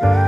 Bye.